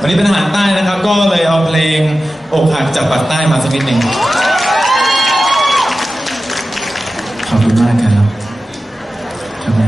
วันนี้เป็นอาหารใต้นะครับ ก็เลยเอาเพลงอกหักจากปากใต้มาสักนิดหนึ่งขอบคุณมากครับทำไม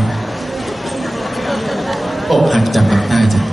อกหักจากปากใต้จ้ะ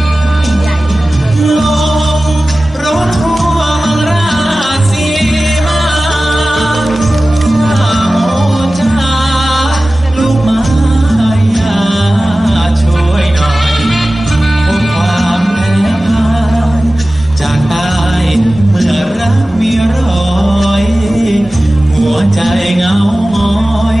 ใจเหงาหงอย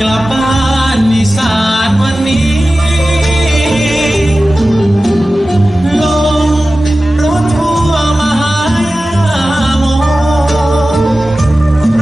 กลับบ้านมีสารวันนี้ลงรถทัวร์มาหายาโม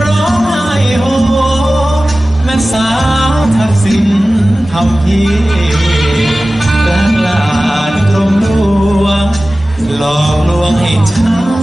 ร้องไห้โฮแม่สาวทักษิณทำพี่รักหลานกลมลวงหลอกลวงให้ช้ำ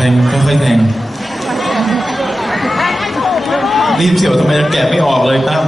แทงค่อยๆแทงรีบเฉียวทำไมยังแกะไม่ออกเลยตั้ม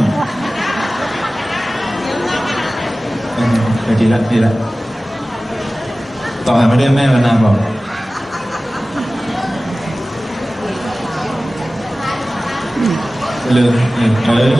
เออดีละดีละต่อหามาด้วยแม่มานานบอกเลยเออเออ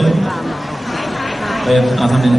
เออเอาทำนี้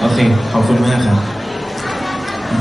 โอเค ขอบคุณมากครับ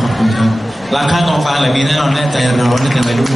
ขอบคุณครับ ร้านข้างกองฟางอะไรมีแน่นอนแน่ใจร้อนกันไปรุ่น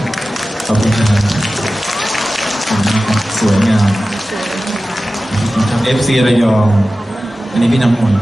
ขอบคุณครับขอบคุณครับสวยงามครับ FC ระยอง อันนี้พี่น้ำมนต์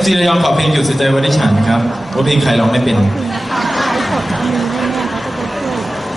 FC ระยองขอเพลงหยุดสนใจวันได้ฉันครับว่าเพลงใครร้องไม่เป็น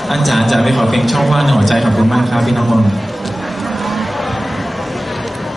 อันจ๋าจ๋าไปขอเพลงช่องว่างในหัวใจขอบคุณมากครับพี่น้ำมนต์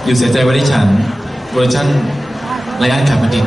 อยู่เสียใจว่าดิฉันเวอร์ชันไรอันขับบัณฑิต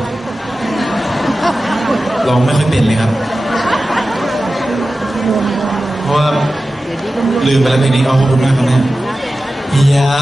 ร้องไม่ค่อยเป็นเลยครับ เพราะว่าลืมไปแล้วเพลงนี้เอาขอบคุณมากครับแม่อย่า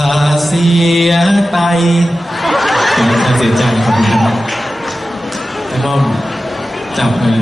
เสียใจอย่าเสียใจขอบคุณครับแล้วก็จับเออ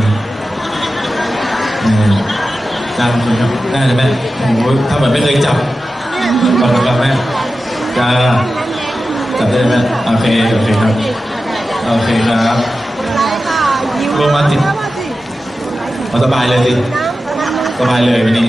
จับมือครับได้เลยแม่โอ้โหถ้าแบบไม่เคยจับขอบคุณครับแม่จ้าจับได้ไหมโอเค โอเคครับ โอเคครับ โรแมนติกเอาสบายเลยสิสบายเลยวันนี้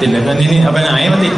ติดเลยเพื่อนนี่นี่เอาไปไหนมาติด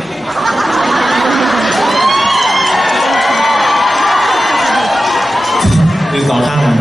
ติดสองข้างมัน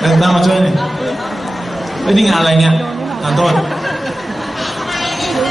เดินตั้งมาช่วยหน่อยเฮ้ยนี่งานอะไรเนี่ยงานโทษ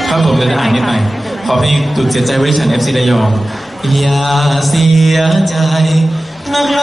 ครับผมจะอ่านนี่ไปขอเพลงจุดเสียใจไว้ที่ฉันเอฟซีระยอง อย่าเสียใจนักเล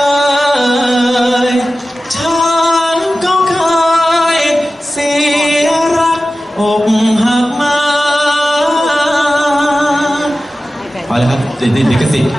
ขสิทธิ์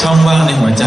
ช่องว่างในหัวใจ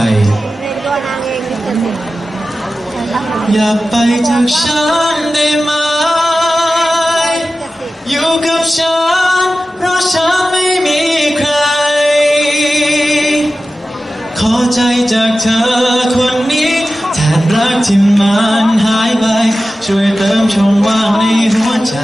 อย่าไปจากฉันได้ไหม อยู่กับฉัน เพราะฉันไม่มีใคร ขอใจจากเธอคนนี้แทนรักที่มันหายไป ช่วยเติมช่องว่างในหัวใจ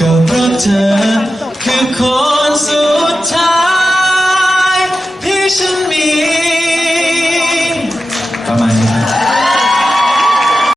ก็เพราะเธอ คือคนสุดท้าย